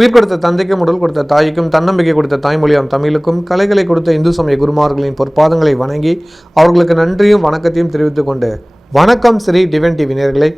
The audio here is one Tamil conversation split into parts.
உயிர் கொடுத்த தந்தைக்கும் உடல் கொடுத்த தாய்க்கும் தன்னம்பிக்கை கொடுத்த தாய்மொழியாம் தமிழுக்கும் கலைகளை கொடுத்த இந்து சமய குருமார்களின் பொற்பாதங்களை வணங்கி அவர்களுக்கு நன்றியும் வணக்கத்தையும் தெரிவித்துக் கொண்டு வணக்கம் ஸ்ரீ டிவன் டிவி நேயர்களே.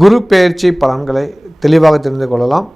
குரு பெயர்ச்சி பலன்களை தெளிவாக தெரிந்து கொள்ளலாம்.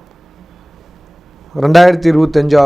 ரெண்டாயிரத்தி இருபத்தஞ்சா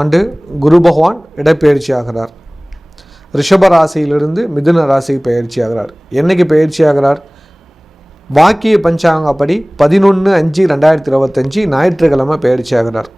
ஆண்டு குரு பகவான் இடப்பெயர்ச்சி ஆகிறார் ரிஷப ராசியிலிருந்து மிதுன ராசிக்கு பயிற்சி ஆகிறார் என்னைக்கு பயிற்சி ஆகிறார் வாக்கிய பஞ்சாங்கப்படி பதினொன்று அஞ்சு ரெண்டாயிரத்தி இருபத்தஞ்சி ஞாயிற்றுக்கிழமை பயிற்சி ஆகிறார்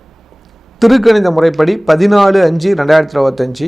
திருக்கணித முறைப்படி பதினாலு அஞ்சு ரெண்டாயிரத்தி இருபத்தஞ்சி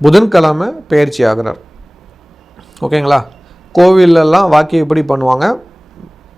புதன்கிழமை பயிற்சி ஆகிறார் ஓகேங்களா? கோவிலெல்லாம் வாக்கியம் எப்படி பண்ணுவாங்க?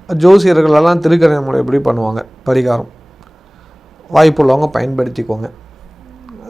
ஜோசியர்களெல்லாம் திருக்கணித முறைப்படி பண்ணுவாங்க? பரிகாரம். வாய்ப்புள்ளவங்க பயன்படுத்திக்கோங்க.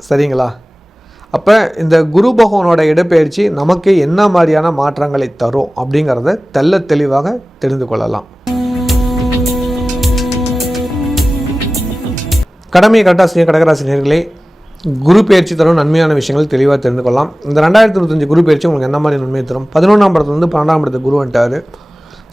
சரிங்களா? அப்போ இந்த குரு பகவானோட இடப்பெயர்ச்சி நமக்கு என்ன மாதிரியான மாற்றங்களை தரும் அப்படிங்கிறத தெல்ல தெளிவாக தெரிந்து கொள்ளலாம். கடமை கரெக்டாக கடகராசினியர்களே குரு பயிற்சி தரும் நன்மையான விஷயங்கள் தெளிவாக தெரிந்து கொள்ளலாம். இந்த ரெண்டாயிரத்தி இருபத்தஞ்சு குரு பயிற்சி உங்களுக்கு என்ன மாதிரி நன்மையை தரும்? பதினொன்றாம் படத்துலேருந்து பன்னெண்டாம் படத்துக்கு குரு வந்துட்டாரு.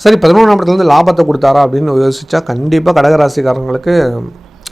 சரி பதினொன்றாம் படத்துலேருந்து லாபத்தை கொடுத்தாரா அப்படின்னு யோசிச்சா கண்டிப்பாக கடகராசிக்காரங்களுக்கு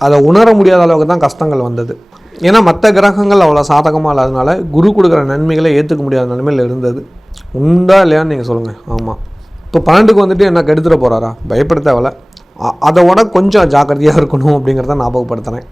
அதை உணர முடியாத அளவுக்கு தான் கஷ்டங்கள் வந்தது. ஏன்னா மற்ற கிரகங்கள் அவ்வளோ சாதகமாக இல்லாதனால குரு கொடுக்குற நன்மைகளை ஏற்றுக்க முடியாத நிலைமையில் இருந்தது. உண்டா இல்லையான்னு நீங்கள் சொல்லுங்கள் ஆமாம் இப்போ பன்னெண்டுக்கு வந்துட்டு என்ன கெடுத்துட போகிறாரா பயப்பட தேவையில்ல அதை விட கொஞ்சம் ஜாக்கிரதையாக இருக்கணும் அப்படிங்கிறத ஞாபகப்படுத்துகிறேன்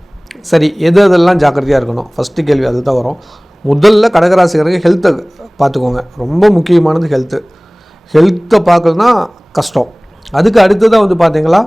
சரி எது அதெல்லாம் ஜாக்கிரதையாக இருக்கணும்? ஃபஸ்ட்டு கேள்வி அதுதான் வரும். முதல்ல கடகராசிக்காரங்க ஹெல்த்தை பார்த்துக்கோங்க. ரொம்ப முக்கியமானது ஹெல்த்து ஹெல்த்தை பார்க்கலனா கஷ்டம். அதுக்கு அடுத்ததாக வந்து பார்த்தீங்களா?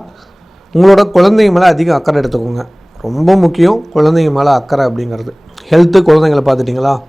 உங்களோட குழந்தைங்க மேலே அதிகம் அக்கறை எடுத்துக்கோங்க. ரொம்ப முக்கியம் குழந்தைங்க மேலே அக்கறை அப்படிங்கிறது. ஹெல்த்து குழந்தைங்களை பார்த்துட்டிங்களா?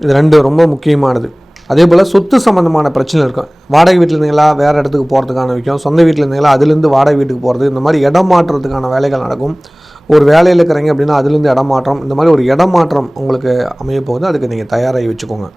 இது ரெண்டு ரொம்ப முக்கியமானது. அதே போல் சொத்து சம்மந்தமான பிரச்சனை இருக்கும். வாடகை வீட்டில் இருந்தீங்களா? வேறு இடத்துக்கு போகிறதுக்கான விஷயம். சொந்த வீட்டில் இருந்தீங்களா? அதுலேருந்து வாடகை வீட்டுக்கு போகிறது இந்த மாதிரி இடம் மாற்றுறதுக்கான வேலைகள் நடக்கும். ஒரு வேலையில் இருக்கிறீங்க அப்படின்னா அதுலேருந்து இடம் மாற்றம். இந்த மாதிரி ஒரு இடம் மாற்றம் உங்களுக்கு அமைய போகுது. அதுக்கு நீங்கள் தயாராகி வச்சுக்கோங்க.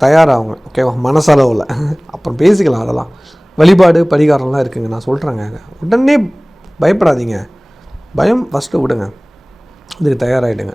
தயாராகுங்க. ஓகேவா மனசளவில். அப்புறம் பேசிக்கலாம் அதெல்லாம். வழிபாடு பரிகாரம்லாம் இருக்குங்க. நான் சொல்கிறேங்க உடனே பயப்படாதீங்க. பயம் ஃபஸ்ட்டு விடுங்க. இதுக்கு தயாராகிடுங்க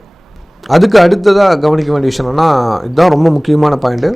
அதுக்கு அடுத்ததாக கவனிக்க வேண்டிய விஷயம் இதுதான் ரொம்ப முக்கியமான பாயிண்ட்டு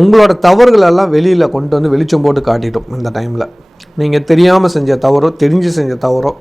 உங்களோட தவறுகள் எல்லாம் வெளியில் கொண்டு வந்து வெளிச்சம் போட்டு காட்டிட்டோம் இந்த டைமில் நீங்கள் தெரியாமல் செஞ்ச தவறோ தெரிஞ்சு செஞ்ச தவறோ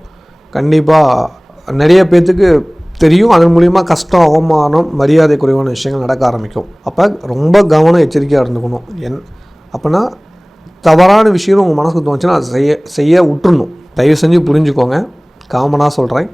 கண்டிப்பாக நிறைய பேர்த்துக்கு தெரியும். அதன் மூலிமா கஷ்டம் அவமானம் மரியாதை குறைவான விஷயங்கள் நடக்க ஆரம்பிக்கும். அப்போ ரொம்ப கவனம் எச்சரிக்கையாக இருந்துக்கணும். என் அப்போனா தவறான விஷயம் உங்கள் மனசுக்கு தோணுச்சுன்னா அதை செய்ய செய்ய விட்டுருணும் தயவு செஞ்சு புரிஞ்சுக்கோங்க. காமனாக சொல்கிறேன்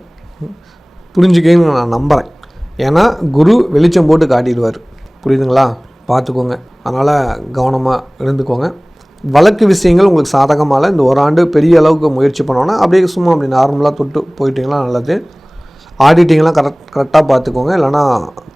புரிஞ்சுக்கன்னு நான் நம்புகிறேன் ஏன்னா குரு வெளிச்சம் போட்டு காட்டிடுவார். புரியுதுங்களா? பார்த்துக்கோங்க. அதனால் கவனமாக இருந்துக்கோங்க. வழக்கு விஷயங்கள் உங்களுக்கு சாதகமாக இந்த ஒரு ஆண்டு பெரிய அளவுக்கு முயற்சி பண்ணோன்னா அப்படியே சும்மா அப்படி நார்மலாக தொட்டு போயிட்டீங்களா நல்லது. ஆடிட்டிங்லாம் கரெக்ட் கரெக்டாக பார்த்துக்கோங்க. இல்லைனா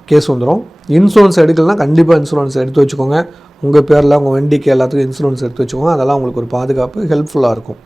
கேஸ் வந்துடும் இன்சூரன்ஸ் எடுக்கலனா கண்டிப்பாக இன்சூரன்ஸ் எடுத்து வச்சுக்கோங்க. உங்கள் பேரில் உங்கள் வண்டிக்கு எல்லாத்துக்கும் இன்சூரன்ஸ் எடுத்து வச்சுக்கோங்க. அதெல்லாம் உங்களுக்கு ஒரு பாதுகாப்பு ஹெல்ப்ஃபுல்லாக இருக்கும்.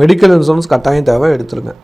மெடிக்கல் இன்சூரன்ஸ் கட்டாயம் தேவை எடுத்துருங்க.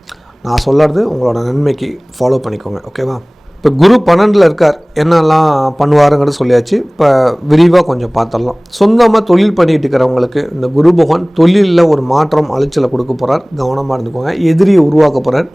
நான் சொல்கிறது உங்களோட நன்மைக்கு ஃபாலோ பண்ணிக்கோங்க ஓகேவா இப்போ குரு பன்னெண்டில் இருக்கார். என்னெல்லாம் பண்ணுவாருங்கிறது சொல்லியாச்சு. இப்போ விரிவாக கொஞ்சம் பார்த்துடலாம் சொந்தமாக தொழில் பண்ணிகிட்டு இருக்கிறவங்களுக்கு இந்த குரு பகவான் தொழிலில் ஒரு மாற்றம் அலைச்சலை கொடுக்க போகிறார் கவனமாக இருந்துக்கோங்க. எதிரியை உருவாக்க போகிறார்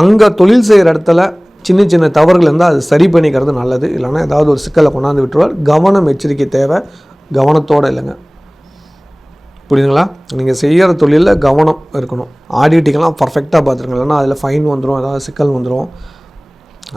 அங்கே தொழில் செய்கிற இடத்துல சின்ன சின்ன தவறுகள் இருந்தால் அது சரி பண்ணிக்கிறது நல்லது. இல்லைன்னா ஏதாவது ஒரு சிக்கலை கொண்டாந்து விட்டுருவார். கவனம் எச்சரிக்கை தேவை. கவனத்தோடு இல்லைங்க. புரியுதுங்களா? நீங்கள் செய்கிற தொழிலில் கவனம் இருக்கணும். ஆடிட்டிங்கெல்லாம் பர்ஃபெக்டாக பார்த்துருங்க. இல்லைனா அதில் ஃபைன் வந்துடும் ஏதாவது சிக்கல் வந்துடும்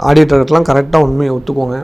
ஆடிட்டர்கிட்டலாம் கரெக்டாக உண்மையை ஒத்துக்கோங்க.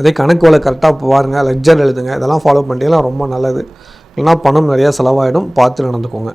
அதே கணக்கு வேலை கரெக்டாக பாருங்கள் லெக்சர் எழுதுங்க இதெல்லாம் ஃபாலோ பண்ணிட்டீங்கன்னா ரொம்ப நல்லது. இல்லைன்னா பணம் நிறையா செலவாயிடும் பார்த்து நடந்துக்கோங்க.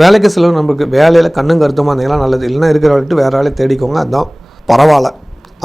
வேலைக்கு செலவு நம்மளுக்கு வேலையில் கண்ணும் கருத்துமாக இருந்தீங்கன்னா நல்லது. இல்லைனா இருக்கிற விட்டு வேறு வேலையை தேடிக்கோங்க அதுதான் பரவாயில்ல.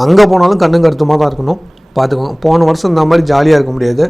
அங்கே போனாலும் கண்ணும் கருத்துமாக தான் இருக்கணும். பார்த்துக்கோங்க. போன வருஷம் இந்த மாதிரி ஜாலியாக இருக்க முடியாது.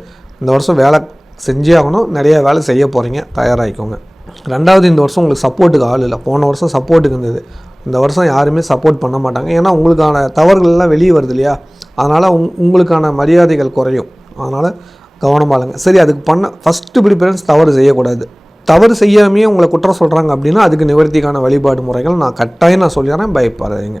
இந்த வருஷம் வேலை செஞ்சே ஆகணும். நிறைய வேலை செய்ய போகிறீங்க தயாராகிக்கோங்க. ரெண்டாவது இந்த வருஷம் உங்களுக்கு சப்போர்ட்டுக்கு ஆள் இல்லை. போன வருஷம் சப்போர்ட்டுக்கு இருந்தது. இந்த வருஷம் யாருமே சப்போர்ட் பண்ண மாட்டாங்க. ஏன்னா உங்களுக்கான தவறுகள் எல்லாம் வெளியே வருது இல்லையா? அதனால் உங் உங்களுக்கான மரியாதைகள் குறையும். அதனால் கவனமாக இருங்க. சரி அதுக்கு பண்ண ஃபஸ்ட்டு ப்ரிஃபரன்ஸ் தவறு செய்யக்கூடாது. தவறு செய்யாமையே உங்களை குற்றம் சொல்கிறாங்க அப்படின்னா அதுக்கு நிவர்த்திக்கான வழிபாடு முறைகள் நான் கட்டாயம் நான் சொல்லிடுறேன். பயப்படாதீங்க.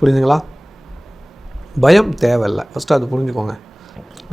புரியுதுங்களா? பயம் தேவையில்லை. ஃபஸ்ட்டு அது புரிஞ்சுக்கோங்க.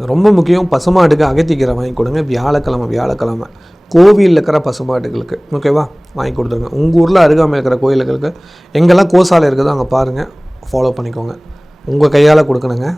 ரொம்ப முக்கியம் பசுமாட்டுக்கு அகத்திக்கீரை வாங்கி கொடுங்க. வியாழக்கிழமை வியாழக்கிழமை. கோவிலில் இருக்கிற பசுமாட்டுகளுக்கு. ஓகேவா வாங்கி கொடுத்துருங்க. உங்கள் ஊரில் அருகாமையில் இருக்கிற கோயில்களுக்கு எங்கெல்லாம் கோசாலை இருக்குதோ அங்கே பாருங்கள் ஃபாலோ பண்ணிக்கோங்க. உங்கள் கையால் கொடுக்கணுங்க.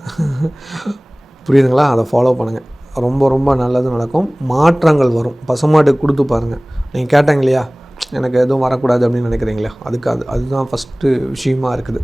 புரியுதுங்களா? அதை ஃபாலோ பண்ணுங்கள் ரொம்ப ரொம்ப நல்லது நடக்கும். மாற்றங்கள் வரும். பசுமாட்டுக்கு கொடுத்து பாருங்கள் நீங்கள் கேட்டாங்க இல்லையா? எனக்கு எதுவும் வரக்கூடாது அப்படின்னு நினைக்கிறீங்களா? அதுக்கு அது அதுதான் ஃபஸ்ட்டு விஷயமா இருக்குது.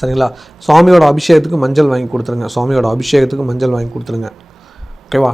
சரிங்களா? சுவாமியோட அபிஷேகத்துக்கு மஞ்சள் வாங்கி கொடுத்துருங்க. சுவாமியோட அபிஷேகத்துக்கு மஞ்சள் வாங்கி கொடுத்துருங்க. ஓகேவா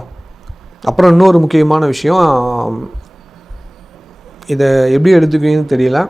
அப்புறம் இன்னொரு முக்கியமான விஷயம் இதை எப்படி எடுத்துக்குவீங்கன்னு தெரியல.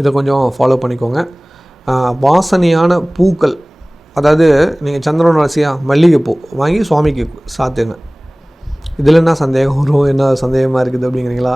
இதை கொஞ்சம் ஃபாலோ பண்ணிக்கோங்க. வாசனையான பூக்கள் அதாவது நீங்கள் சந்திரன் ராசியாக மல்லிகைப்பூ வாங்கி சுவாமிக்கு சாத்துங்க. இதில் என்ன சந்தேகம் வரும்? என்ன சந்தேகமாக இருக்குது அப்படிங்கிறீங்களா?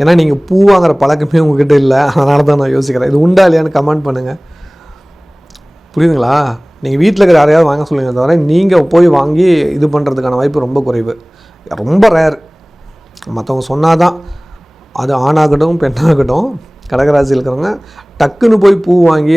ஏன்னா நீங்கள் பூ வாங்குற பழக்கமே உங்ககிட்ட இல்லை. அதனால தான் நான் யோசிக்கிறேன். இது உண்டா இல்லையான்னு கமெண்ட் பண்ணுங்கள் புரியுதுங்களா? நீங்கள் வீட்டில் இருக்கிற யாரையாவது வாங்க சொல்லுங்க தவிர நீங்கள் போய் வாங்கி இது பண்ணுறதுக்கான வாய்ப்பு ரொம்ப குறைவு. ரொம்ப ரேர் மற்றவங்க சொன்னால் தான் அது ஆணாகட்டும் பெண்ணாகட்டும் கடகராசியில் இருக்கிறவங்க டக்குன்னு போய் பூ வாங்கி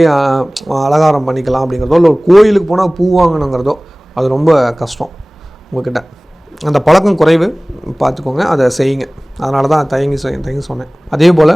அலங்காரம் பண்ணிக்கலாம் அப்படிங்கிறதோ இல்லை ஒரு கோயிலுக்கு போனால் பூ வாங்கணுங்கிறதோ அது ரொம்ப கஷ்டம் உங்ககிட்ட. அந்த பழக்கம் குறைவு. பார்த்துக்கோங்க அதை செய்யுங்க. அதனால தான் தயங்கி தயங்கி சொன்னேன். அதே போல்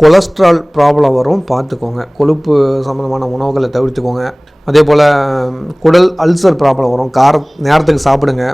கொலஸ்ட்ரால் ப்ராப்ளம் வரும் பார்த்துக்கோங்க. கொழுப்பு சம்மந்தமான உணவுகளை தவிர்த்துக்கோங்க. அதே போல் குடல் அல்சர் ப்ராப்ளம் வரும். கார நேரத்துக்கு சாப்பிடுங்க.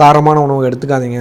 காரமான உணவு எடுத்துக்காதீங்க.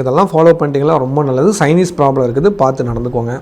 இதெல்லாம் ஃபாலோ பண்ணிட்டீங்களா ரொம்ப நல்லது. சைனீஸ் ப்ராப்ளம் இருக்குது. பார்த்து நடந்துக்கோங்க.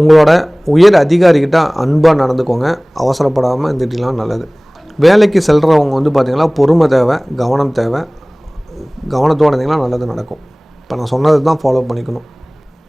உங்களோட உயர் அதிகாரிகிட்ட அன்பாக நடந்துக்கோங்க. அவசரப்படாமல் இருந்துட்டீங்களா நல்லது. வேலைக்கு செல்கிறவங்க வந்து பார்த்திங்கன்னா பொறுமை தேவை கவனம் தேவை. கவனத்தோடு இருந்தீங்கன்னா நல்லது நடக்கும். இப்போ நான் சொன்னது தான் ஃபாலோ பண்ணிக்கணும்.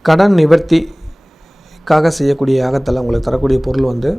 கடன் நிவர்த்திக்காக செய்யக்கூடிய யாகத்தில் உங்களுக்கு தரக்கூடிய பொருள் வந்து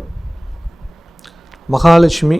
மகாலட்சுமி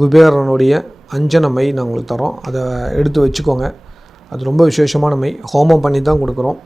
குபேரனுடைய அஞ்சன மை நான் உங்களுக்கு தரோம். அதை எடுத்து வச்சுக்கோங்க. அது ரொம்ப விசேஷமான மை. ஹோமம் பண்ணி தான் கொடுக்குறோம்.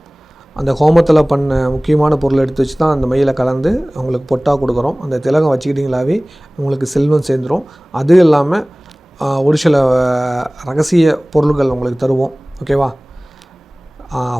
அந்த ஹோமத்தில் பண்ண முக்கியமான பொருள் எடுத்து வச்சு தான் அந்த மையில் கலந்து உங்களுக்கு பொட்டாக கொடுக்குறோம். அந்த திலகம் வச்சுக்கிட்டிங்களாவே உங்களுக்கு செல்வம் சேர்ந்துடும் அது இல்லாமல் ஒரு சில ரகசிய பொருள்கள் உங்களுக்கு தருவோம். ஓகேவா?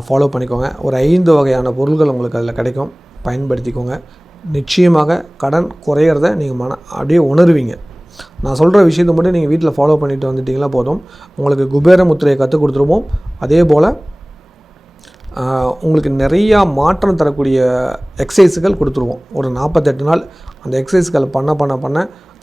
ஃபாலோ பண்ணிக்கோங்க. ஒரு ஐந்து வகையான பொருள்கள் உங்களுக்கு அதில் கிடைக்கும். பயன்படுத்திக்கோங்க. நிச்சயமாக கடன் குறையிறத நீங்கள் மன அப்படியே உணர்வீங்க. நான் சொல்கிற விஷயத்தை மட்டும் நீங்கள் வீட்டில் ஃபாலோ பண்ணிட்டு வந்துட்டீங்களா போதும். உங்களுக்கு குபேர முத்திரையை கற்றுக் கொடுத்துருவோம். அதே போல் உங்களுக்கு நிறையா மாற்றம் தரக்கூடிய எக்ஸசைஸுகள் கொடுத்துருவோம். ஒரு நாற்பத்தெட்டு நாள் அந்த எக்ஸசைஸ்கள் பண்ண பண்ண பண்ண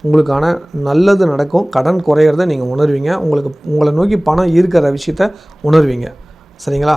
உங்களுக்கான நல்லது நடக்கும். கடன் குறையிறத நீங்கள் உணர்வீங்க. உங்களுக்கு உங்களை நோக்கி பணம் ஈர்க்கிற விஷயத்த உணர்வீங்க. சரிங்களா?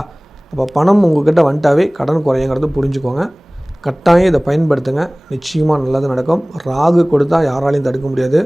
அப்போ பணம் உங்கள்கிட்ட வந்துட்டாவே கடன் குறையுங்கிறது புரிஞ்சுக்கோங்க. கட்டாயம் இதை பயன்படுத்துங்க. நிச்சயமாக நல்லது நடக்கும். ராகு கொடுத்தா யாராலையும் தடுக்க முடியாது.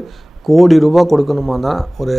கோடி ரூபா கொடுக்கணுமா தான் ஒரு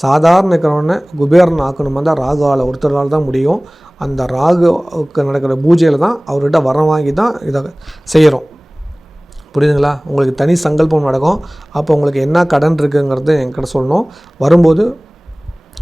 சாதாரண இருக்கிறவன குபேரன் ஆக்கணுமா தான் ராகுவால் ஒருத்தரால் தான் முடியும். அந்த ராகுக்கு நடக்கிற பூஜையில் தான் அவர்கிட்ட வரம் வாங்கி தான் இதை செய்கிறோம் புரியுதுங்களா? உங்களுக்கு தனி சங்கல்பம் நடக்கும். அப்போ உங்களுக்கு என்ன கடன் இருக்குங்கிறது என்கிட்ட சொல்லணும். வரும்போது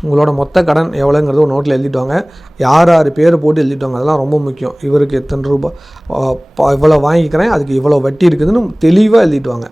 உங்களோட மொத்த கடன் எவ்வளோங்கிறது ஒரு நோட்டில் எழுதிட்டு வாங்க யார் யார் பேர் போட்டு எழுதிட்டு வாங்க அதெல்லாம் ரொம்ப முக்கியம். இவருக்கு எத்தனை ரூபாய் இவ்வளோ வாங்கிக்கிறேன் அதுக்கு இவ்வளோ வட்டி இருக்குதுன்னு தெளிவாக எழுதிட்டு வாங்க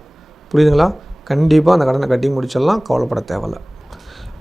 புரியுதுங்களா? கண்டிப்பாக அந்த கடனை கட்டி முடிச்சிடலாம். கவலைப்பட தேவையில்ல.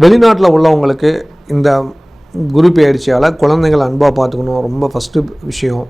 வெளிநாட்டில் உள்ளவங்களுக்கு இந்த குரு பயிற்சியால் குழந்தைங்களை அன்பாக பார்த்துக்கணும். ரொம்ப ஃபஸ்ட்டு விஷயம்.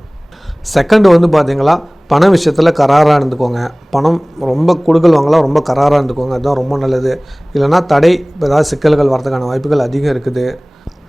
செகண்ட் வந்து பார்த்தீங்களா பண விஷயத்தில் கராராக இருந்துக்கோங்க. பணம் ரொம்ப கொடுக்கல் வாங்கலாம் ரொம்ப கராராக இருந்துக்கோங்க. அதுதான் ரொம்ப நல்லது. இல்லைன்னா தடை இப்போ ஏதாவது சிக்கல்கள் வரதுக்கான வாய்ப்புகள் அதிகம் இருக்குது.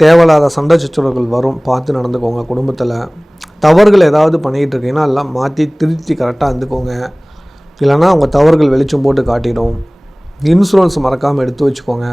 தேவையில்லாத சண்டை சச்சரவுகள் வரும். பார்த்து நடந்துக்கோங்க குடும்பத்தில். தவறுகள் ஏதாவது பண்ணிக்கிட்டு இருக்கீங்கன்னா எல்லாம் மாற்றி திருத்தி கரெக்டாக இருந்துக்கோங்க. இல்லைன்னா உங்கள் தவறுகள் வெளிச்சம் போட்டு காட்டிடும். இன்சூரன்ஸ் மறக்காமல் எடுத்து வச்சுக்கோங்க.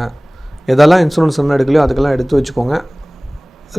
எதெல்லாம் இன்சூரன்ஸ் என்ன எடுக்கலையோ அதுக்கெல்லாம் எடுத்து வச்சுக்கோங்க.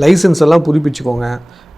லைசன்ஸ் எல்லாம் புதுப்பிச்சுக்கோங்க.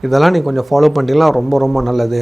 இதெல்லாம் நீங்கள் கொஞ்சம் ஃபாலோ பண்ணிட்டீங்கன்னா ரொம்ப ரொம்ப நல்லது.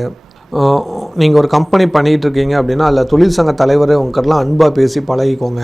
நீங்கள் ஒரு கம்பெனி பண்ணிகிட்டு இருக்கீங்க அப்படின்னா அதில் தொழில் சங்க தலைவர் உங்ககிட்டலாம் அன்பாக பேசி பழகிக்கோங்க.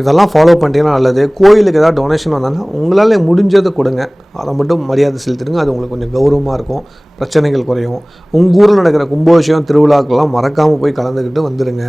இதெல்லாம் ஃபாலோ பண்ணிட்டீங்கன்னா நல்லது. கோயிலுக்கு ஏதாவது டொனேஷன் வந்தாலும் உங்களால் முடிஞ்சதை கொடுங்க. அதை மட்டும் மரியாதை செலுத்திடுங்க. அது உங்களுக்கு கொஞ்சம் கௌரவமாக இருக்கும். பிரச்சனைகள் குறையும். உங்கள் ஊரில் நடக்கிற கும்பாபிஷேகம் திருவிழாக்கெல்லாம் மறக்காமல் போய் கலந்துக்கிட்டு வந்துடுங்க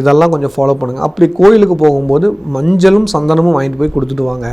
இதெல்லாம் கொஞ்சம் ஃபாலோ பண்ணுங்கள் அப்படி கோயிலுக்கு போகும்போது மஞ்சளும் சந்தனமும் வாங்கிட்டு போய் கொடுத்துட்டு வாங்க.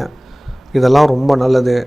இதெல்லாம் ரொம்ப நல்லது.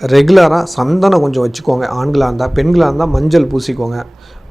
ரெகுலராக சந்தனம் கொஞ்சம் வச்சுக்கோங்க. ஆண்களாக இருந்தால் பெண்களாக இருந்தால் மஞ்சள் பூசிக்கோங்க.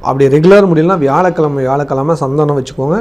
அப்படி ரெகுலர் முடியலனா வியாழக்கிழமை வியாழக்கிழமை சந்தனம் வச்சுக்கோங்க.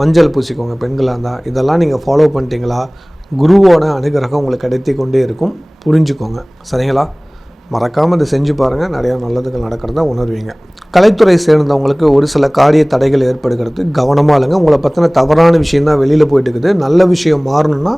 மஞ்சள் பூசிக்கோங்க பெண்களாக இருந்தால் இதெல்லாம் நீங்கள் ஃபாலோ பண்ணிட்டீங்களா? குருவோட அனுகிரகம் உங்களுக்கு கிடைத்து கொண்டே இருக்கும். புரிஞ்சுக்கோங்க. சரிங்களா? மறக்காமல் இதை செஞ்சு பாருங்கள் நிறையா நல்லதுகள் நடக்கிறத உணர்வீங்க. கலைத்துறை சேர்ந்தவங்களுக்கு ஒரு சில காரிய தடைகள் ஏற்படுகிறது. கவனமாக இல்லைங்க உங்களை பற்றின தவறான விஷயம் தான் வெளியில் போயிட்டு இருக்குது. நல்ல விஷயம் மாறணும்னா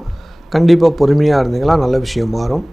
கண்டிப்பாக பொறுமையாக இருந்தீங்களா? நல்ல விஷயம் மாறும்.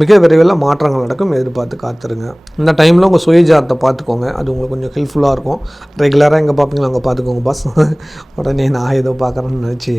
மிக விரைவில் மாற்றங்கள் நடக்கும். எதிர்பார்த்து காத்துருங்க. இந்த டைமில் உங்கள் சுயஜாரத்தை பார்த்துக்கோங்க. அது உங்களுக்கு கொஞ்சம் ஹெல்ப்ஃபுல்லாக இருக்கும். ரெகுலராக எங்கே பார்ப்பீங்களோ அங்கே பார்த்துக்கோங்க பாஸ் உடனே நான் ஏதோ பார்க்குறேன்னு நினச்சி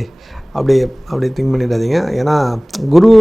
அப்படியே அப்படியே திங்க் பண்ணிடாதீங்க. ஏன்னா குரு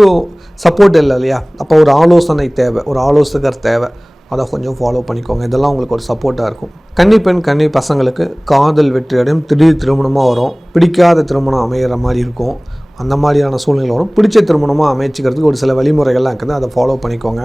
சப்போர்ட் இல்லை இல்லையா? அப்போ ஒரு ஆலோசனை தேவை. ஒரு ஆலோசகர் தேவை. அதை கொஞ்சம் ஃபாலோ பண்ணிக்கோங்க. இதெல்லாம் உங்களுக்கு ஒரு சப்போர்ட்டாக இருக்கும். கன்னி பெண் கன்னி பசங்களுக்கு காதல் வெற்றி அடையும் திடீர் திருமணமாக வரும். பிடிக்காத திருமணம் அமையிற மாதிரி இருக்கும். அந்த மாதிரியான சூழ்நிலை வரும். பிடிச்ச திருமணமாக அமைச்சிக்கிறதுக்கு ஒரு சில வழிமுறைகள்லாம் இருக்குது. அதை ஃபாலோ பண்ணிக்கோங்க.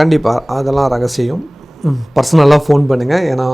கண்டிப்பாக அதெல்லாம் ரகசியம். பர்சனலாக ஃபோன் பண்ணுங்கள் ஏன்னா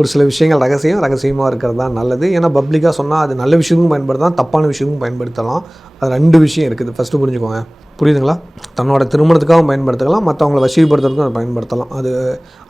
ஒரு சில விஷயங்கள் ரகசியம் ரகசியமாக இருக்கிறது தான் நல்லது. ஏன்னா பப்ளிக்காக சொன்னால் அது நல்ல விஷயமும் பயன்படுத்தலாம் தப்பான விஷயமும் பயன்படுத்தலாம். அது ரெண்டு விஷயம் இருக்குது. ஃபஸ்ட்டு புரிஞ்சுக்கோங்க. புரியுதுங்களா? தன்னோட திருமணத்துக்காகவும் பயன்படுத்தலாம் மற்றவங்கள வசீகப்படுத்துறதுக்கும் அதை பயன்படுத்தலாம். அது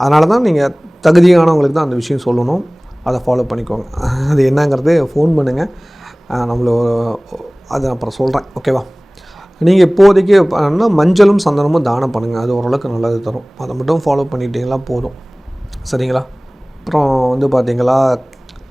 அதனால தான் நீங்கள் தகுதியானவங்களுக்கு தான் அந்த விஷயம் சொல்லணும். அதை ஃபாலோ பண்ணிக்கோங்க. அது என்னங்கிறது ஃபோன் பண்ணுங்கள் நம்மள அது அப்புறம் சொல்கிறேன் ஓகேவா நீங்கள் இப்போதைக்கு மஞ்சளும் சந்தனமும் தானம் பண்ணுங்கள் அது ஓரளவுக்கு நல்லது தரும். அதை மட்டும் ஃபாலோ பண்ணிட்டீங்களா போதும். சரிங்களா? அப்புறம் வந்து பார்த்தீங்களா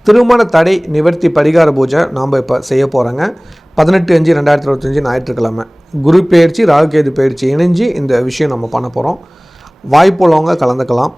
திருமண தடை நிவர்த்தி பரிகார பூஜை நாம் இப்போ செய்ய போகிறோங்க பதினெட்டு அஞ்சு ரெண்டாயிரத்தி இருபத்தஞ்சி ஞாயிற்றுக்கிழமை. குரு பயிற்சி ராகுகேது பயிற்சி இணைஞ்சு இந்த விஷயம் நம்ம பண்ண போகிறோம் வாய்ப்புள்ளவங்க கலந்துக்கலாம்.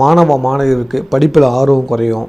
மாணவ மாணவியருக்கு படிப்பில் ஆர்வம் குறையும்.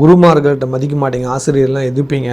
குருமார்கள்ட்ட மதிக்க மாட்டீங்க ஆசிரியர்லாம் எதிர்ப்பீங்க.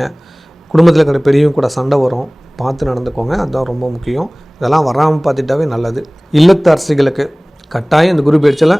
குடும்பத்தில் இருக்கிற பெரியவங்க கூட சண்டை வரும். பார்த்து நடந்துக்கோங்க அதுதான் ரொம்ப முக்கியம். இதெல்லாம் வராமல் பார்த்துட்டாவே நல்லது. இல்லத்து அரசிகளுக்கு கட்டாயம் இந்த குரு பயிற்சியில்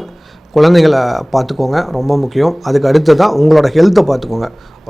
குழந்தைகளை பார்த்துக்கோங்க ரொம்ப முக்கியம். அதுக்கு அடுத்ததாக உங்களோட ஹெல்த்தை பார்த்துக்கோங்க.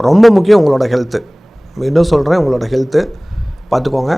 ரொம்ப முக்கியம் உங்களோட ஹெல்த்து மீண்டும் சொல்கிறேன் உங்களோட ஹெல்த்து பார்த்துக்கோங்க.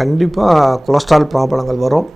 கண்டிப்பாக கொலஸ்ட்ரால் ப்ராப்ளங்கள் வரும்.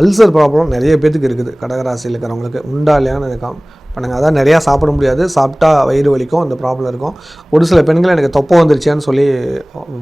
அல்சர் ப்ராப்ளம் நிறைய பேத்துக்கு இருக்குது. கடகராசியில் இருக்கிறவங்களுக்கு. உண்டா இல்லையான்னு எனக்கு பண்ணுங்கள் அதான் நிறையா சாப்பிட முடியாது. சாப்பிட்டா வயிறு வலிக்கும் அந்த ப்ராப்ளம் இருக்கும். ஒரு சில பெண்கள் எனக்கு தொப்பை வந்துருச்சேன்னு சொல்லி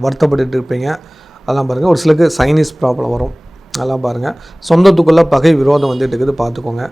வருத்தப்பட்டுட்டு இருப்பீங்க. அதெல்லாம் பாருங்கள் ஒரு சிலருக்கு சைனீஸ் ப்ராப்ளம் வரும். அதெல்லாம் பாருங்கள் சொந்தத்துக்குள்ளே பகை விரோதம் வந்துட்டு இருக்குது. பார்த்துக்கோங்க.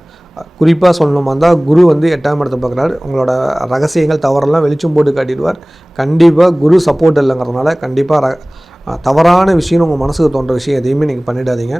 குறிப்பாக சொல்லணுமா இருந்தால் குரு வந்து எட்டாம் இடத்தை பார்க்குறாரு. உங்களோட ரகசியங்கள் தவறெல்லாம் வெளிச்சம் போட்டு காட்டிடுவார். கண்டிப்பாக குரு சப்போர்ட் இல்லைங்கிறதுனால கண்டிப்பாக ர தவறான விஷயம் உங்கள் மனசுக்கு தோன்ற விஷயம் எதையுமே நீங்கள் பண்ணிடாதீங்க.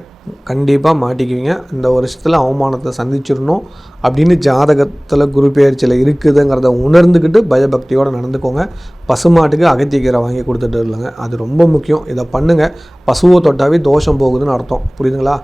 கண்டிப்பாக மாட்டிக்குவீங்க. இந்த வருஷத்தில் அவமானத்தை சந்திச்சிடணும். அப்படின்னு ஜாதகத்தில் குரு பெயர்ச்சியில் இருக்குதுங்கிறத உணர்ந்துக்கிட்டு பயபக்தியோடு நடந்துக்கோங்க. பசுமாட்டுக்கு அகத்திக்கீரை வாங்கி கொடுத்துட்டு இல்லைங்க அது ரொம்ப முக்கியம். இதை பண்ணுங்கள் பசுவை தொட்டாவே தோஷம் போகுதுன்னு அர்த்தம். புரியுதுங்களா?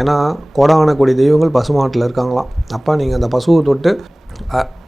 ஏன்னா கோடான கொடி தெய்வங்கள் பசுமாட்டில் இருக்காங்களாம். அப்போ நீங்கள் அந்த பசுவை தொட்டு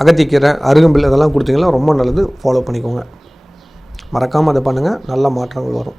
அகத்திக்கீரை அருகம்பில் இதெல்லாம் கொடுத்தீங்கன்னா ரொம்ப நல்லது. ஃபாலோ பண்ணிக்கோங்க. மறக்காமல் அதை பண்ணுங்கள் நல்ல மாற்றங்கள் வரும்.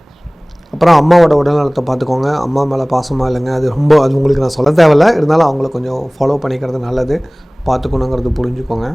அப்புறம் அம்மாவோட உடல்நலத்தை பார்த்துக்கோங்க. அம்மா மேலே பாசமாக இல்லைங்க. அது ரொம்ப அது உங்களுக்கு நான் சொல்ல தேவையில்ல. இருந்தாலும் அவங்கள கொஞ்சம் ஃபாலோ பண்ணிக்கிறது நல்லது. பார்த்துக்கணுங்கிறது புரிஞ்சுக்கோங்க.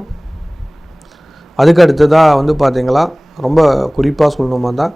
அதுக்கு அடுத்ததாக வந்து பார்த்திங்களா ரொம்ப குறிப்பாக சொல்லணுமா தான்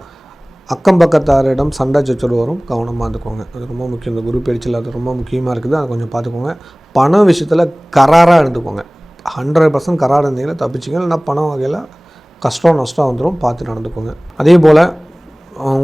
அக்கம் பக்கத்தாரிடம் சண்டை சச்சரவு வரும். கவனமாக இருந்துக்கோங்க. அது ரொம்ப முக்கியம். இந்த குரு பயிற்சியில் அது ரொம்ப முக்கியமாக இருக்குது. அதை கொஞ்சம் பார்த்துக்கோங்க. பண விஷயத்தில் கராராக இருந்துக்கோங்க. ஹண்ட்ரட் பர்சன்ட் கராராக இருந்தீங்கன்னா தப்பிச்சிங்க இல்லைனா பணம் வகையில் கஷ்டம் நஷ்டம் வந்துடும் பார்த்து நடந்துக்கோங்க. அதே போல்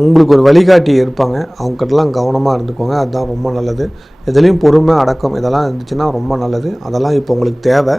உங்களுக்கு ஒரு வழிகாட்டி இருப்பாங்க. அவங்ககிட்டலாம் கவனமாக இருந்துக்கோங்க. அதுதான் ரொம்ப நல்லது. எதுலேயும் பொறுமை அடக்கம் இதெல்லாம் இருந்துச்சுன்னா ரொம்ப நல்லது. அதெல்லாம் இப்போ உங்களுக்கு தேவை.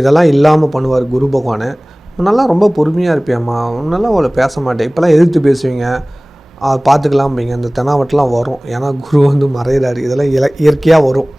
இதெல்லாம் இல்லாமல் பண்ணுவார் குரு பகவானை. முன்னெல்லாம் ரொம்ப பொறுமையாக இருப்பியம்மா. முன்னெல்லாம் அவளை பேச மாட்டேன். இப்போல்லாம் எதிர்த்து பேசுவீங்க. பார்த்துக்கலாம்பீங்க இந்த தெனாவட்டெலாம் வரும். ஏன்னா குரு வந்து மறையிறாரு. இதெல்லாம் இல இயற்கையாக வரும்.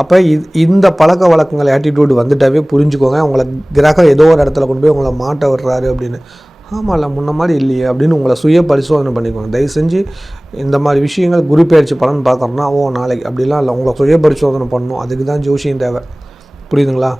அப்போ இது இந்த பழக்க வழக்கங்கள் ஆட்டிடியூடு வந்துட்டாவே புரிஞ்சுக்கோங்க. உங்களை கிரகம் ஏதோ ஒரு இடத்துல கொண்டு போய் உங்களை மாட்ட விடுறாரு அப்படின்னு. ஆமாம்ல முன்ன மாதிரி இல்லையே அப்படின்னு உங்களை சுய பரிசோதனை பண்ணிக்கோங்க. தயவு செஞ்சு இந்த மாதிரி விஷயங்கள் குரு பயிற்சி பலன் பார்த்தோம்னா ஓ நாளைக்கு அப்படிலாம் இல்லை. உங்களை சுய பரிசோதனை பண்ணணும். அதுக்கு தான் ஜோஷியம் தேவை. புரியுதுங்களா?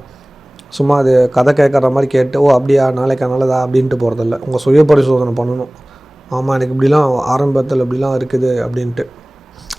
சும்மா அது கதை கேட்குற மாதிரி கேட்டு ஓ அப்படியா நாளைக்கு நல்லதா அப்படின்ட்டு போகிறதில்ல உங்கள் சுய பரிசோதனை பண்ணணும். ஆமாம் எனக்கு இப்படிலாம் ஆரம்பத்தில் இப்படிலாம் இருக்குது அப்படின்ட்டு.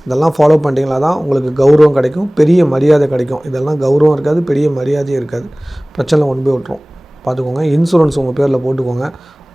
இதெல்லாம் ஃபாலோ பண்ணிட்டீங்களா தான் உங்களுக்கு கௌரவம் கிடைக்கும் பெரிய மரியாதை கிடைக்கும். இதெல்லாம் கௌரவம் இருக்காது பெரிய மரியாதையும் இருக்காது. பிரச்சனை கொண்டு போய் விட்ரும் பார்த்துக்கோங்க இன்சூரன்ஸ் உங்கள் பேரில் போட்டுக்கோங்க.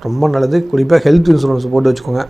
ரொம்ப நல்லது. குறிப்பாக ஹெல்த் இன்சூரன்ஸ் போட்டு வச்சுக்கோங்க.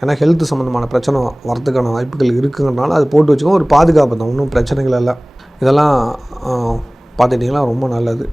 ஏன்னா ஹெல்த் சம்மந்தமான பிரச்சனை வரதுக்கான வாய்ப்புகள் இருக்குங்கிறனால அது போட்டு வச்சுக்கோங்க. ஒரு பாதுகாப்பு தான். ஒன்றும் பிரச்சனைகள் இல்லை. இதெல்லாம் பார்த்துட்டிங்கன்னா ரொம்ப நல்லது.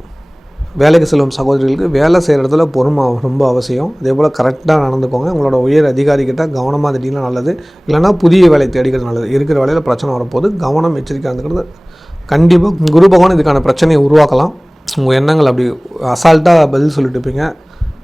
வேலைக்கு செல்லும் சகோதரிகளுக்கு வேலை செய்கிற இடத்துல பொறுமை ரொம்ப அவசியம். அதே போல் கரெக்டாக நடந்துக்கோங்க. உங்களோட உயர் அதிகாரிக்கிட்ட கவனமாக திடீர்னு நல்லது. இல்லைனா புதிய வேலை தேடிக்கிறது நல்லது. இருக்கிற வேலையில் பிரச்சனை வரப்போது கவனம் எச்சரிக்கை இருந்துக்கிறது கண்டிப்பாக குரு பகவான் இதுக்கான பிரச்சனையை உருவாக்கலாம். உங்கள் எண்ணங்கள் அப்படி அசால்ட்டாக பதில் சொல்லிட்டு இருப்பீங்க.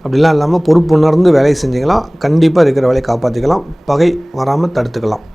அப்படிலாம் இல்லாமல் பொறுப்பு உணர்ந்து வேலையை செஞ்சிங்களா? கண்டிப்பாக இருக்கிற வேலையை காப்பாற்றிக்கலாம் பகை வராமல் தடுத்துக்கலாம்.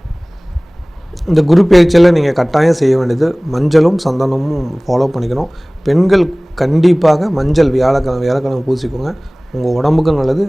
இந்த குரு பயிற்சியில் நீங்கள் கட்டாயம் செய்ய வேண்டியது மஞ்சளும் சந்தனமும் ஃபாலோ பண்ணிக்கணும். பெண்கள் கண்டிப்பாக மஞ்சள் வியாழக்கிழமை வியாழக்கிழமை பூசிக்கோங்க. உங்கள் உடம்புக்கும் நல்லது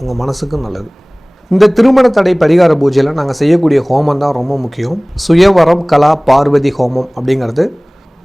உங்கள் மனசுக்கும் நல்லது. இந்த திருமண தடை பரிகார பூஜையில் நாங்கள் செய்யக்கூடிய ஹோமம் தான் ரொம்ப முக்கியம். சுயவரம் கலா பார்வதி ஹோமம் அப்படிங்கிறது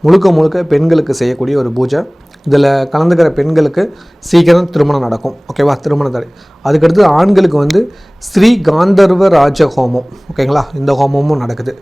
முழுக்க முழுக்க பெண்களுக்கு செய்யக்கூடிய ஒரு பூஜை. இதில் கலந்துக்கிற பெண்களுக்கு சீக்கிரம் திருமணம் நடக்கும். ஓகேவா திருமண தடை. அதுக்கடுத்து ஆண்களுக்கு வந்து ஸ்ரீ காந்தர்வ ராஜ ஹோமம். ஓகேங்களா இந்த ஹோமமும் நடக்குது.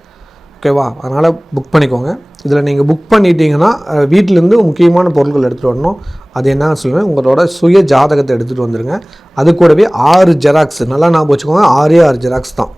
ஓகேவா அதனால் புக் பண்ணிக்கோங்க. இதில் நீங்கள் புக் பண்ணிட்டீங்கன்னா வீட்டிலேருந்து முக்கியமான பொருட்கள் எடுத்துகிட்டு வரணும். அது என்ன சொல்லுவேன் உங்களோட சுய ஜாதகத்தை எடுத்துகிட்டு வந்துடுங்க அது கூடவே ஆறு ஜெராக்ஸ். நல்லா நான் வச்சுக்கோங்க. ஆறே ஆறு ஜெராக்ஸ் தான்.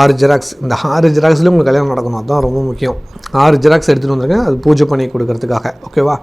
ஆறு ஜெராக்ஸ். இந்த ஆறு ஜெராக்ஸ்லேயும் உங்களுக்கு கல்யாணம் நடக்கணும். அதுதான் ரொம்ப முக்கியம். ஆறு ஜெராக்ஸ் எடுத்துகிட்டு வந்துருங்க. அது பூஜை பண்ணி கொடுக்கறதுக்காக. ஓகேவா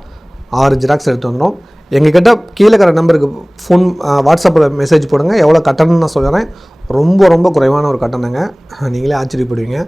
ஆறு ஜெராக்ஸ் எடுத்து வந்துடும் எங்ககிட்ட கீழே இருக்கிற நம்பருக்கு ஃபோன் வாட்ஸ்அப்பில் மெசேஜ் போடுங்க. எவ்வளோ கட்டணம்னு நான் சொல்கிறேன் ரொம்ப ரொம்ப குறைவான ஒரு கட்டணங்க. நீங்களே ஆச்சரியப்படுவீங்க.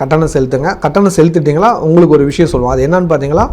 கட்டணம் செலுத்துங்க. கட்டணம் செலுத்திட்டீங்களா? உங்களுக்கு ஒரு விஷயம் சொல்லுவோம். அது என்னன்னு பார்த்தீங்களா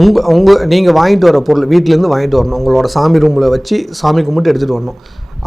உங்கள் உங்கள் நீங்கள் வாங்கிட்டு வர பொருள் வீட்டிலேருந்து வாங்கிட்டு வரணும். உங்களோட சாமி ரூமில் வச்சு சாமி கும்பிட்டு எடுத்துகிட்டு வரணும்.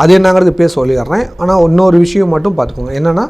அது என்னங்கிறது பேர் சொல்லிடுறேன். ஆனால் இன்னொரு விஷயம் மட்டும் பார்த்துக்கோங்க என்னென்னா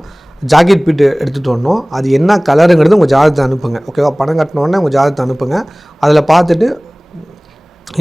ஜாக்கெட் பீட்டு எடுத்துகிட்டு வரணும். அது என்ன கலருங்கிறது உங்கள் ஜாதகத்தை அனுப்புங்க. ஓகேவா பணம் கட்டினோடனே உங்கள் ஜாதகத்தை அனுப்புங்க. அதில் பார்த்துட்டு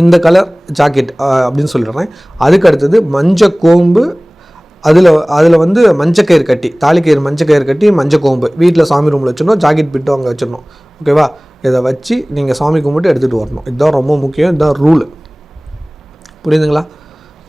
இந்த கலர் ஜாக்கெட் அப்படின்னு சொல்லிடுறேன். அதுக்கு அடுத்தது மஞ்சள் கோம்பு அதில் அதில் வந்து மஞ்சக்கயிறு கட்டி தாலிக்கயிறு மஞ்சக்கயிறு கட்டி மஞ்சள் கோம்பு. வீட்டில் சாமி ரூமில் வச்சிடணும் ஜாக்கெட் பிட்டும் அங்கே வச்சிடணும். ஓகேவா இதை வச்சு நீங்கள் சாமி கும்பிட்டு எடுத்துகிட்டு வரணும். இதுதான் ரொம்ப முக்கியம். இதுதான் ரூல் புரியுதுங்களா?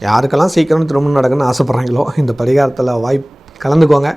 யாருக்கெல்லாம் சீக்கிரம் திருமணம் நடக்குன்னு ஆசைப்பட்றாங்களோ இந்த பரிகாரத்தில் வாய்ப்பு கலந்துக்கோங்க.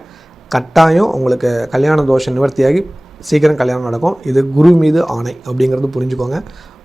கட்டாயம் உங்களுக்கு கல்யாண தோஷம் நிவர்த்தியாகி சீக்கிரம் கல்யாணம் நடக்கும். இது குரு மீது ஆணை அப்படிங்கிறது புரிஞ்சுக்கோங்க.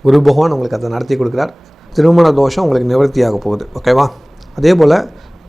குரு பகவான் உங்களுக்கு அதை நடத்தி கொடுக்குறார். திருமண தோஷம் உங்களுக்கு நிவர்த்தியாக போகுது. ஓகேவா அதே போல்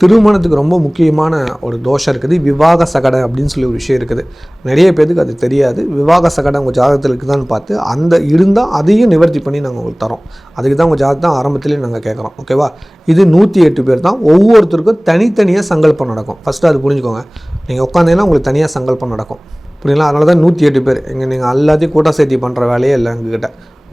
திருமணத்துக்கு ரொம்ப முக்கியமான ஒரு தோஷம் இருக்குது. விவாக சகடம் அப்படின்னு சொல்லி ஒரு விஷயம் இருக்குது. நிறைய பேருக்கு அது தெரியாது. விவாக சகடை உங்கள் ஜாதகத்தில் இருக்குதான்னு பார்த்து அந்த இருந்தால் அதையும் நிவர்த்தி பண்ணி நாங்கள் உங்களுக்கு தரோம். அதுக்கு தான் உங்கள் ஜாதகம் ஆரம்பத்திலே நாங்கள் கேட்குறோம் ஓகேவா இது நூற்றி எட்டு பேர் தான். ஒவ்வொருத்தருக்கும் தனித்தனியாக சங்கல்பம் நடக்கும். ஃபஸ்ட்டு அது புரிஞ்சுக்கோங்க. நீங்கள் உட்காந்தீங்கன்னா உங்களுக்கு தனியாக சங்கல்பம் நடக்கும். புரியுங்களா அதனால தான் நூற்றி எட்டு பேர். எங்கள் நீங்கள் எல்லாத்தையும் கூட்டம் சேர்த்தி பண்ணுற வேலையே இல்லை எங்ககிட்ட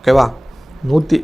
ஓகேவா நூற்றி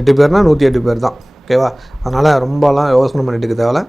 எட்டு பேர்னால் நூற்றி எட்டு பேர் தான். ஓகேவா? அதனால் ரொம்பலாம் யோசனை பண்ணிட்டு இருக்க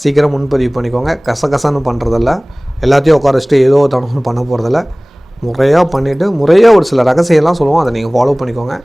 சீக்கிரம் முன்பதிவு பண்ணிக்கோங்க. கசகசன்னு பண்ணுறதில்ல எல்லாத்தையும் உட்கார வச்சுட்டு ஏதோ தனம்னு பண்ண போகிறதில்ல முறையாக பண்ணிவிட்டு முறையாக ஒரு சில ரகசியம்லாம் சொல்லுவோம். அதை நீங்கள் ஃபாலோ பண்ணிக்கோங்க.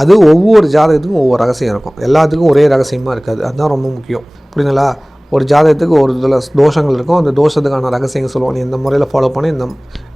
அது ஒவ்வொரு ஜாதகத்துக்கும் ஒவ்வொரு ரகசியம் இருக்கும். எல்லாத்துக்கும் ஒரே ரகசியமாக இருக்காது. அதுதான் ரொம்ப முக்கியம். புரியுதுங்களா? ஒரு ஜாதகத்துக்கு ஒரு இதில் தோஷங்கள் இருக்கும். அந்த தோஷத்துக்கான ரகசியங்கள் சொல்லுவோம். நீ இந்த முறையில் ஃபாலோ பண்ணி இந்த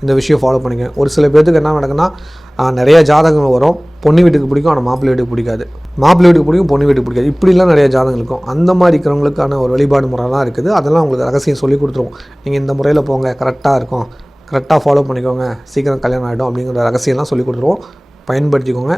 இந்த விஷயம் ஃபாலோ பண்ணிக்க. ஒரு சில பேர்த்துக்கு என்ன நடக்குன்னா நிறையா நிறைய ஜாதகங்கள் வரும். பொண்ணு வீட்டுக்கு பிடிக்கும் ஆனால் மாப்பிள்ளை வீட்டுக்கு பிடிக்காது. மாப்பிள்ளை வீட்டுக்கு பிடிக்கும் பொண்ணு வீட்டுக்கு பிடிக்காது. இப்படிலாம் நிறைய ஜாதகங்கள் இருக்கும். அந்த மாதிரி இருக்கிறவங்களுக்கான ஒரு வழிபாடு முறைலாம் இருக்குது. அதெல்லாம் உங்களுக்கு ரகசியம் சொல்லி கொடுத்துருவோம். நீங்கள் இந்த முறையில் போங்க கரெக்டாக இருக்கும். கரெக்டாக ஃபாலோ பண்ணிக்கோங்க. சீக்கிரம் கல்யாணம் ஆகிடும் அப்படிங்கிற ரகசியம்லாம் சொல்லி கொடுத்துருவோம். பயன்படுத்திக்கோங்க.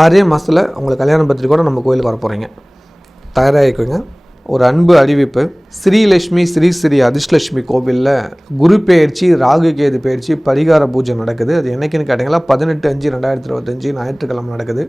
ஆறே மாதத்தில் உங்களுக்கு கல்யாண பத்திரிக்கையோட நம்ம கோயிலுக்கு வர போகிறீங்க தயாராகிக்கோங்க. ஒரு அன்பு அறிவிப்பு. ஸ்ரீலட்சுமி ஸ்ரீ ஸ்ரீ அதிர்ஷ்லட்சுமி கோவிலில் குரு பெயர்ச்சி ராகு கேது பெயர்ச்சி பரிகார பூஜை நடக்குது. அது என்னைக்குன்னு கேட்டிங்களா? பதினெட்டு அஞ்சு ரெண்டாயிரத்தி இருபத்தஞ்சி ஞாயிற்றுக்கிழமை நடக்குது.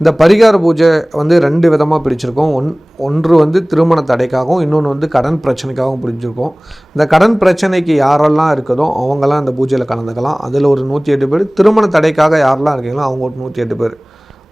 இந்த பரிகார பூஜை வந்து ரெண்டு விதமாக பிரிச்சிருக்கோம். ஒன் ஒன்று வந்து திருமண தடைக்காகவும் இன்னொன்று வந்து கடன் பிரச்சனைக்காகவும் பிரிஞ்சிருக்கோம். இந்த கடன் பிரச்சனைக்கு யாரெல்லாம் இருக்குதோ அவங்கெல்லாம் இந்த பூஜையில் கலந்துக்கலாம். அதில் ஒரு நூற்றி எட்டு பேர். திருமண தடைக்காக யாரெல்லாம் இருக்கீங்களோ அவங்க ஒரு நூற்றி எட்டு பேர்.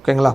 ஓகேங்களா?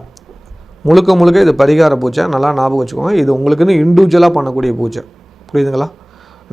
முழுக்க முழுக்க இது பரிகார பூஜை. நல்லா ஞாபகம் வச்சுக்கோங்க. இது உங்களுக்குன்னு இண்டிவிஜுவலாக பண்ணக்கூடிய பூஜை. புரியுதுங்களா?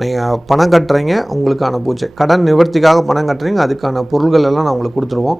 நீங்கள் பணம் கட்டுறீங்க உங்களுக்கான பூஜை. கடன் நிவர்த்திக்காக பணம் கட்டுறீங்க அதுக்கான பொருள்கள் எல்லாம் நான் உங்களுக்கு கொடுத்துருவோம்.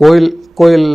கோயில் கோயில்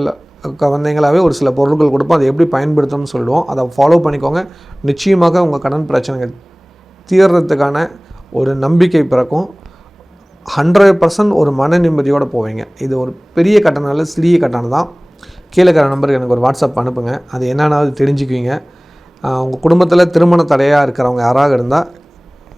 வந்தீங்களாவே ஒரு சில பொருட்கள் கொடுப்போம். அதை எப்படி பயன்படுத்தணும்னு சொல்லுவோம் அதை ஃபாலோ பண்ணிக்கோங்க. நிச்சயமாக உங்கள் கடன் பிரச்சனைகள் தீர்றதுக்கான ஒரு நம்பிக்கை பிறக்கும். ஹண்ட்ரட் பர்சன்ட் ஒரு மன நிம்மதியோடு போவீங்க. இது ஒரு பெரிய கட்டணம் இல்லை சிறிய கட்டணம் தான். கீழே இருக்கிற நம்பருக்கு எனக்கு ஒரு வாட்ஸ்அப் அனுப்புங்க. அது என்னென்னாவது தெரிஞ்சுக்குவீங்க. உங்கள் குடும்பத்தில் திருமண தடையாக இருக்கிறவங்க யாராக இருந்தால்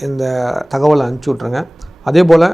இந்த தகவலை அனுப்பிச்சி விட்ருங்க அதே போல்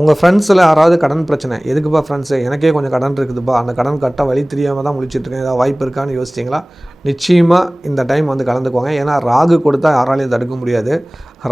உங்கள் ஃப்ரெண்ட்ஸில் யாராவது கடன் பிரச்சனை எதுக்குப்பா ஃப்ரெண்ட்ஸு எனக்கே கொஞ்சம் கடன் இருக்குதுப்பா. அந்த கடன் கட்ட வழி தெரியாமல் தான் முடிச்சிட்ருக்கேன் ஏதாவது வாய்ப்பு இருக்கான்னு யோசிச்சிங்களா? நிச்சயமாக இந்த டைம் வந்து கலந்துக்குவாங்க. ஏன்னா ராகு கொடுத்தா யாராலையும் தடுக்க முடியாது.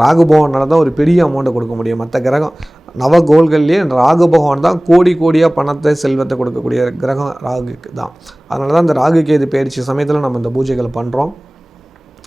ராகு போகனால தான் ஒரு பெரிய அமௌண்ட்டை கொடுக்க முடியும். மற்ற கிரகம் நவ கோள்கள்லேயே ராகு பகவான் தான் கோடி கோடியாக பணத்தை செல்வத்தை கொடுக்கக்கூடிய கிரகம் ராகுக்கு தான். அதனால தான் இந்த ராகு கேது பயிற்சி சமயத்தில் நம்ம இந்த பூஜைகளை பண்ணுறோம்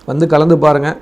வந்து கலந்து பாருங்கள்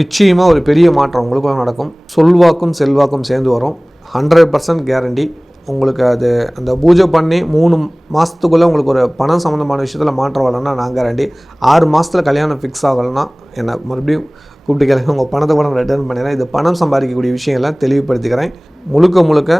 நிச்சயமாக ஒரு பெரிய மாற்றம் உங்களுக்குள்ள நடக்கும். சொல்வாக்கும் செல்வாக்கும் சேர்ந்து வரும். ஹண்ட்ரட் பர்சன்ட் கேரண்டி உங்களுக்கு அது அந்த பூஜை பண்ணி மூணு மாதத்துக்குள்ளே உங்களுக்கு ஒரு பணம் சம்மந்தமான விஷயத்தில் மாற்றம் வரலன்னா நான் கேரண்டி ஆறு மாதத்தில் கல்யாணம் ஃபிக்ஸ் ஆகலைன்னா என்னை மறுபடியும் கூப்பிட்டு கேளுங்க. உங்கள் பணத்தை கூட ரிட்டர்ன் பண்ணிடுறேன். இது பணம் சம்பாதிக்கக்கூடிய விஷயம்லாம் தெளிவுபடுத்திக்கிறேன். முழுக்க முழுக்க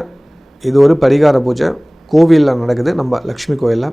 இது ஒரு பரிகார பூஜை. கோவிலில் நடக்குது. நம்ம லக்ஷ்மி கோயிலில்.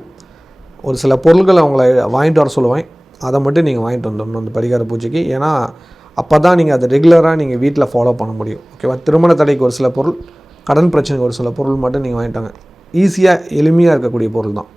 ஒரு சில பொருட்களை அவங்கள வாங்கிட்டு வர சொல்லுவேன். அதை மட்டும் நீங்கள் வாங்கிட்டு வந்துடணும் அந்த பரிகார பூஜைக்கு. ஏன்னா அப்போ தான் நீங்கள் அதை ரெகுலராக நீங்கள் வீட்டில் ஃபாலோ பண்ண முடியும். ஓகேவா திருமண தடைக்கு ஒரு சில பொருள் கடன் பிரச்சனைக்கு ஒரு சில பொருள் மட்டும் நீங்கள் வாங்கிட்டாங்க ஈஸியாக எளிமையாக இருக்கக்கூடிய பொருள் தான்.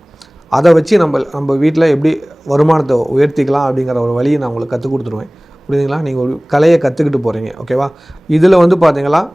அதை வச்சு நம்ம நம்ம வீட்டில் எப்படி வருமானத்தை உயர்த்திக்கலாம் அப்படிங்கிற ஒரு வழியை நான் உங்களுக்கு கற்றுக் கொடுத்துருவேன். புரியுதுங்களா? நீங்கள் ஒரு கலையை கற்றுக்கிட்டு போகிறீங்க ஓகேவா? இதில் வந்து பார்த்தீங்களா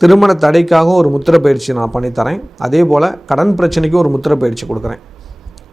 திருமண தடைக்காக ஒரு முத்திரை பயிற்சி நான் பண்ணித்தரேன். அதே போல் கடன் பிரச்சனைக்கு ஒரு முத்திரை பயிற்சி கொடுக்குறேன்.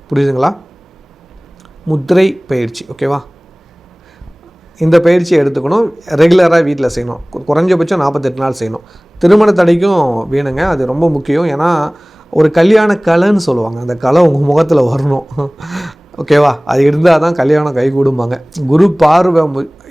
புரியுதுங்களா? முத்திரை பயிற்சி ஓகேவா? இந்த பயிற்சியை எடுத்துக்கணும். ரெகுலராக வீட்டில் செய்யணும். குறைஞ்சபட்சம் நாற்பத்தெட்டு நாள் செய்யணும். திருமண தடைக்கும் வேணுங்க அது ரொம்ப முக்கியம். ஏன்னா ஒரு கல்யாண கலைன்னு சொல்லுவாங்க. அந்த கலை உங்கள் முகத்தில் வரணும். ஓகேவா? அது இருந்தால் தான் கல்யாணம் கைகூடும்பாங்க. குரு பார்வை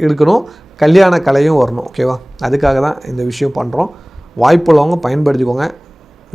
இருக்கணும் கல்யாண கலையும் வரணும் ஓகேவா? அதுக்காக தான் இந்த விஷயம் பண்ணுறோம் வாய்ப்புள்ளவங்க பயன்படுத்திக்கோங்க.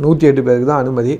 நூற்றி எட்டு பேருக்கு தான் அனுமதி.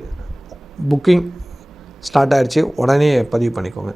புக்கிங் ஸ்டார்ட் ஆகிடுச்சு உடனே பதிவு பண்ணிக்கோங்க.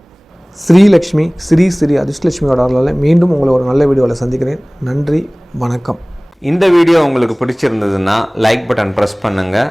ஸ்ரீலக்ஷ்மி ஸ்ரீ ஸ்ரீ அதிர்ஷ்டலட்சுமியோட அருளால் மீண்டும் உங்களை ஒரு நல்ல வீடியோவில் சந்திக்கிறேன். நன்றி வணக்கம். இந்த வீடியோ உங்களுக்கு பிடிச்சிருந்ததுன்னா லைக் பட்டன் ப்ரெஸ் பண்ணுங்கள்